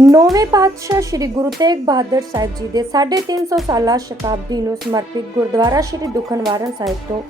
ਨੌਵੇਂ ਪਾਤਸ਼ਾਹ ਸ੍ਰੀ ਗੁਰੂ ਤੇਗ ਬਹਾਦਰ ਸਾਹਿਬ ਜੀ ਦੇ 350 ਸਾਲਾ ਸ਼ਤਾਬਦੀ ਨੂੰ ਸਮਰਪਿਤ ਗੁਰਦੁਆਰਾ ਸ੍ਰੀ ਦੁਖਨਵਾਰਨ ਸਾਹਿਬ ਤੋਂ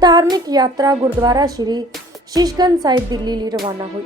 ਧਾਰਮਿਕ ਯਾਤਰਾ ਗੁਰਦੁਆਰਾ ਸ੍ਰੀ ਸ਼ੀਸ਼ਗੰਜ ਸਾਹਿਬ ਦਿੱਲੀ ਲਈ ਰਵਾਨਾ ਹੋਈ।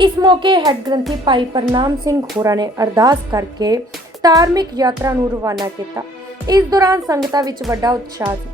ਇਸ ਮੌਕੇ ਹੈੱਡ ਗ੍ਰੰਥੀ ਭਾਈ ਪ੍ਰਨਾਮ ਸਿੰਘ ਹੋਰਾਂ ਨੇ ਅਰਦਾਸ ਕਰਕੇ ਧਾਰਮਿਕ ਯਾਤਰਾ ਨੂੰ ਰਵਾਨਾ ਕੀਤਾ। ਇਸ ਦੌਰਾਨ ਸੰਗਤਾਂ ਵਿੱਚ ਵੱਡਾ ਉਤਸ਼ਾਹ ਸੀ।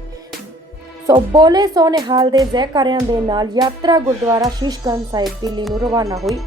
ਸੋ ਬੋਲੇ ਸੋ ਨਿਹਾਲ ਦੇ ਜ਼ੈਕਾਰਿਆਂ ਦੇ ਨਾਲ ਯਾਤਰਾ ਗੁਰਦੁਆਰਾ ਸ਼ੀਸ਼ਗੰਜ ਸਾਹਿਬ ਦਿੱਲੀ ਨੂੰ ਰਵਾਨਾ ਹੋਈ।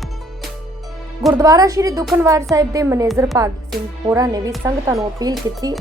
ਗੁਰਦੁਆਰਾ ਸ਼੍ਰੀ ਦੁਖਨਵਾਰ ਸਾਹਿਬ ਦੇ ਮੈਨੇਜਰ ਭਾਗ ਸਿੰਘ ਹੋਰਾਂ ਨੇ ਵੀ ਸੰਗਤਾਂ ਨੂੰ ਅਪੀਲ ਕੀਤੀ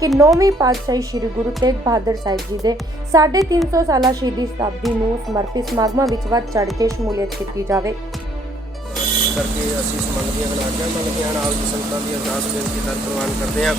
ਕਿ ਨੌਵੀਂ ਪਾਤਸ਼ਾਹੀ ਸ਼੍ਰੀ ਗੁਰੂ ਤੇਗ ਬਹਾਦਰ ਸਾਹਿਬ ਜੀ ਦੇ 350 ਸਾਲਾ ਸ਼ਹੀਦੀ ਸ਼ਤਾਬਦੀ ਨੂੰ ਸਮਰਪਿਤ ਸਮਾਗਮਾਂ ਵਿੱਚ ਵੱਧ ਚੜ੍ਹ ਕੇ ਸ਼ਮੂਲੀਅਤ ਕੀਤੀ ਜਾਵੇ। ਕਰਕੇ ਅਸੀਂ ਮੰਗਦੀਆਂ ਹਨ ਆਗਿਆ ਮੰਗਦੀਆਂ ਹਨ ਆਪ ਜੀ ਸੰਗਤਾਂ ਦੀ ਅਰਦਾਸ ਬੇਨਤੀ ਦਰ ਪ੍ਰਵਾਨ ਕਰਦੇ ਹਾਂ।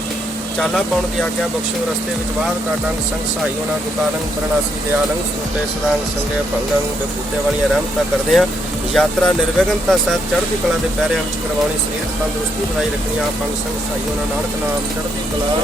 ਚਾਲਾ ਪਾਉਣ ਦੀ ਆਗਿਆ ਬਖਸ਼ੋ ਰਸਤੇ ਵਿੱਚ ਬਾਹਰ ਕਾਟੰਗ ਸੰਗ ਸਹਾਈ ਹੋਣਾ ਦੁਕਾਨੰ ਪ੍ਰਣਾਸੀ ਦਿਆਲੰ ਸੂਤੇ ਸਦਾੰਗ ਸੰਗੇ ਭੰਗੰ ਬੇਪੂਤੇ ਵਾਲੀਆਂ ਰਹਿਮਤਾਂ ਕਰਦੇ ਹਾਂ। ਯਾਤਰਾ ਨਿਰਵਿਘਨਤਾ ਸਹਿਤ ਚੜ੍ਹਦੀ ਕਲਾ ਦੇ ਪੈਰਿਆਂ ਵਿੱਚ ਕਰਵਾਉਣੀ ਸਰੀਰਕ ਤੰਦਰੁਸਤੀ ਬਣਾਈ ਰੱਖਣੀ, ਆਪ ਪੰਗ ਸੰਗ ਸਾਈਓ ਨਾਲ ਨਾਨਕ ਨਾਮ ਚੜ੍ਹਦੀ ਕਲਾ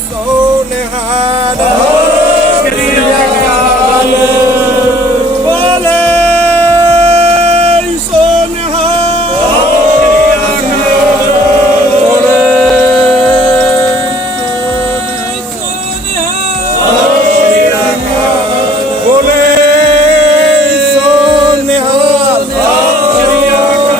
ਸੋ ਨਿਹਾਲ। ਸ੍ਰੀ ਅਕਾਲ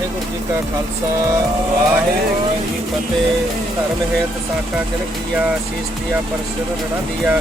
ਵਾਹਿਗੁਰੂ ਜੀ ਕਾ ਖਾਲਸਾ, ਵਾਹਿਗੁਰੂ ਜੀ ਫਤਿਹ। ਧਰਮ ਹੈਤ ਸਾਕਾ ਜਨ ਕੀਆ, ਸੀਸ ਦੀਆ ਪਰ ਸਿਰ ਰਣਾ ਦਿਆ।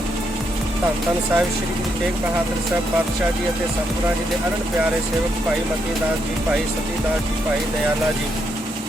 ਧੰਨ ਧੰਨ ਸਾਹਿਬ ਸ੍ਰੀ ਗੁਰੂ ਤੇਗ ਬਹਾਦਰ ਸਾਹਿਬ ਪਾਤਸ਼ਾਹ ਜੀ ਅਤੇ ਸਤਿਗੁਰਾਂ ਜੀ ਦੇ ਅਨੰਦ ਪਿਆਰੇ ਸੇਵਕ ਭਾਈ ਮਤੀ ਦਾਸ ਜੀ, ਭਾਈ ਸਤੀ ਦਾਸ ਜੀ, ਭਾਈ ਦਇਆਲਾ ਜੀ।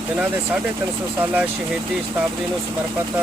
ਜਿਨ੍ਹਾਂ ਦੇ 350 ਸਾਲਾ ਸ਼ਹੀਦੀ ਸ਼ਤਾਬਦੀ ਨੂੰ ਸਮਰਪਿਤ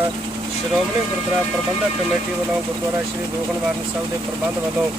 ਸ਼੍ਰੋਮਣੀ ਗੁਰਦੁਆਰਾ ਪ੍ਰਬੰਧਕ ਕਮੇਟੀ ਵੱਲੋਂ ਗੁਰਦੁਆਰਾ ਸ੍ਰੀ ਦੋਗਨਵਾਰਨ ਸਾਹਿਬ ਦੇ ਪ੍ਰਬੰਧ ਵੱਲੋਂ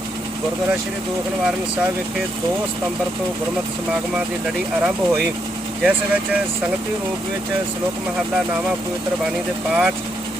ਗੁਰਦੁਆਰਾ ਸ੍ਰੀ ਦੋਗਨਵਾਰਨ ਸਾਹਿਬ ਵਿਖੇ 2 ਸਤੰਬਰ ਤੋਂ ਗੁਰਮਤਿ ਸਮਾਗਮਾਂ ਦੀ ਲੜੀ ਆਰੰਭ ਹੋਈ, ਜਿਸ ਵਿੱਚ ਸੰਗਤੀ ਰੂਪ ਵਿੱਚ ਸ਼ਲੋਕ ਮਹੱਲਾ ਨਾਮਾ ਪਵਿੱਤਰ ਬਾਣੀ ਦੇ ਪਾਠ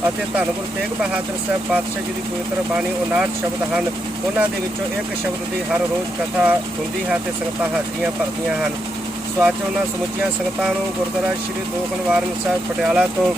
ਅਤੇ ਧੰਨ ਗੁਰੂ ਤੇਗ ਬਹਾਦਰ ਸਾਹਿਬ ਪਾਤਸ਼ਾਹ ਜੀ ਦੀ ਪਵਿੱਤਰ ਬਾਣੀ 59 ਸ਼ਬਦ ਹਨ। ਉਹਨਾਂ ਦੇ ਵਿੱਚੋਂ ਇੱਕ ਸ਼ਬਦ ਦੀ ਹਰ ਰੋਜ਼ ਕਥਾ ਹੁੰਦੀ ਹੈ ਤੇ ਸੰਗਤਾਂ ਹਾਜ਼ਰੀਆਂ ਭਰਦੀਆਂ ਹਨ। ਸੋ ਉਹਨਾਂ ਸਮੁੱਚੀਆਂ ਸੰਗਤਾਂ ਨੂੰ ਗੁਰਦੁਆਰਾ ਸ੍ਰੀ ਦੋਖਨਵਾਰਨ ਸਾਹਿਬ ਪਟਿਆਲਾ ਤੋਂ।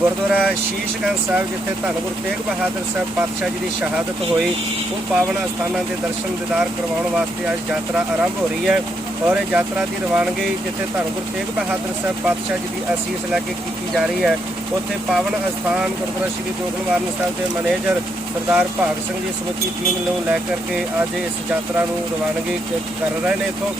ਗੁਰਦੁਆਰਾ ਸ਼ੀਸ਼ਗੰਜ ਸਾਹਿਬ, ਜਿੱਥੇ ਧੰਨ ਗੁਰੂ ਤੇਗ ਬਹਾਦਰ ਸਾਹਿਬ ਪਾਤਸ਼ਾਹ ਜੀ ਦੀ ਸ਼ਹਾਦਤ ਹੋਈ, ਉਹ ਪਾਵਨ ਅਸਥਾਨਾਂ ਦੇ ਦਰਸ਼ਨ ਦੀਦਾਰ ਕਰਵਾਉਣ ਵਾਸਤੇ ਅੱਜ ਯਾਤਰਾ ਆਰੰਭ ਹੋ ਰਹੀ ਹੈ ਔਰ ਇਹ ਯਾਤਰਾ ਦੀ ਰਵਾਨਗੀ ਜਿੱਥੇ ਧੰਨ ਗੁਰੂ ਤੇਗ ਬਹਾਦਰ ਸਾਹਿਬ ਪਾਤਸ਼ਾਹ ਜੀ ਦੀ ਅਸੀਸ ਲੈ ਕੇ ਕੀਤੀ ਜਾ ਰਹੀ ਹੈ, ਉੱਥੇ ਪਾਵਨ ਅਸਥਾਨ ਗੁਰਦੁਆਰਾ ਸ੍ਰੀ ਦੋਖਨਵਾਰਨ ਸਾਹਿਬ ਦੇ ਮੈਨੇਜਰ ਸਰਦਾਰ ਭਾਗ ਸਿੰਘ ਜੀ ਸਮੁੱਚੀ ਟੀਮ ਨੂੰ ਲੈ ਕਰਕੇ ਅੱਜ ਇਸ ਯਾਤਰਾ ਨੂੰ ਰਵਾਨਗੀ ਕਰ ਰਹੇ ਨੇ ਇੱਥੋਂ।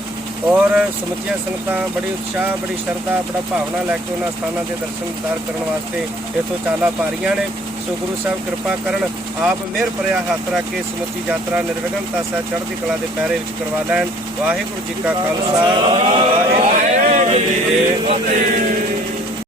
ਔਰ ਸਮੁੱਚੀਆਂ ਸੰਗਤਾਂ ਬੜੀ ਉਤਸ਼ਾਹ, ਬੜੀ ਸ਼ਰਧਾ, ਬੜਾ ਭਾਵਨਾ ਲੈ ਕੇ ਉਹਨਾਂ ਸਥਾਨਾਂ ਦੇ ਦਰਸ਼ਨ ਦੀਦਾਰ ਕਰਨ ਵਾਸਤੇ ਇੱਥੋਂ ਚਾਲਾ ਪਾ ਰਹੀਆਂ ਨੇ। ਸੋ ਗੁਰੂ ਸਾਹਿਬ, ਕਿਰਪਾ ਕਰਨ, ਆਪ ਮਿਹਰ ਭਰਿਆ ਹੱਥ ਰੱਖ ਕੇ ਸਮੁੱਚੀ ਯਾਤਰਾ ਨਿਰਵਿਘਨਤਾ ਸਹਿ ਚੜ੍ਹਦੀ ਕਲਾ ਦੇ ਪੈਰੇ ਵਿੱਚ ਕਰਵਾ ਲੈਣ। ਵਾਹਿਗੁਰੂ ਜੀ ਕਾ ਖਾਲਸਾ। ਵਾਹਿਗੁਰੂ ਜੀ ਕੀ ਫਤਿਹ।